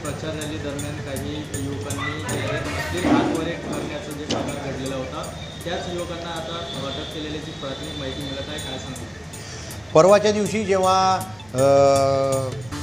प्रचार रॅली दरम्यान काही युवकांनी जे हातवारे करण्याचा जे प्रकार घडलेला होता त्याच युवकांना आता वाटप केलेली जी प्राथमिक माहिती मिळत आहे काय सांगतो परवाच्या दिवशी जेव्हा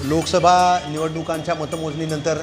लोकसभा निवडणुकांच्या मतमोजणीनंतर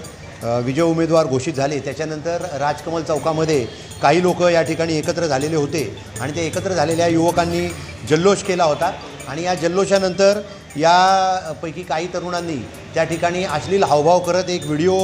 विजय उमेदवार घोषित झाले त्याच्यानंतर राजकमल चौकामध्ये काही लोक या ठिकाणी एकत्र झालेले होते आणि ते एकत्र झालेल्या युवकांनी जल्लोष केला होता आणि या जल्लोषानंतर यापैकी काही तरुणांनी त्या ठिकाणी अश्लील हावभाव करत एक व्हिडिओ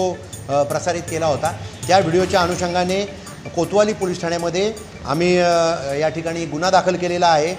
प्रसारित केला होता. त्या व्हिडिओच्या अनुषंगाने कोतवाली पोलीस ठाण्यामध्ये आम्ही या ठिकाणी गुन्हा दाखल केलेला आहे.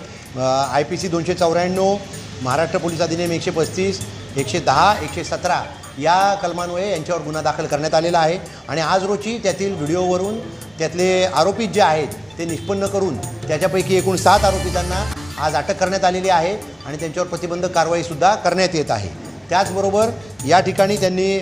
आय पी सी दोनशे चौऱ्याण्णव महाराष्ट्र पोलीस अधिनियम एकशे पस्तीस एकशे दहा एकशे सतरा या कलमान्वये यांच्यावर गुन्हा दाखल करण्यात आलेला आहे. आणि आज रोजी त्यातील व्हिडिओवरून त्यातले आरोपी जे आहेत ते निष्पन्न करून त्याच्यापैकी एकूण सात आरोपितांना आज अटक करण्यात आलेली आहे आणि त्यांच्यावर प्रतिबंधक कारवाईसुद्धा करण्यात येत आहे. त्याचबरोबर या ठिकाणी त्यांनी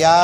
या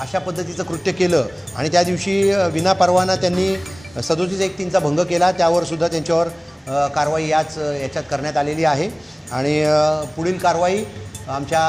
अशा पद्धतीचं कृत्य केलं आणि त्या दिवशी विनापरवाना त्यांनी सदोतीस एक तीनचा भंग केला. त्यावरसुद्धा त्यांच्यावर कारवाई याच याच्यात करण्यात आलेली आहे. आणि पुढील कारवाई आमच्या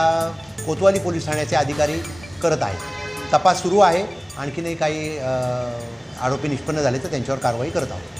कोतवाली पोलीस ठाण्याचे अधिकारी करत आहेत. तपास सुरू आहे. आणखीनही काही आरोपी निष्पन्न झाले तर त्यांच्यावर कारवाई करत आहोत.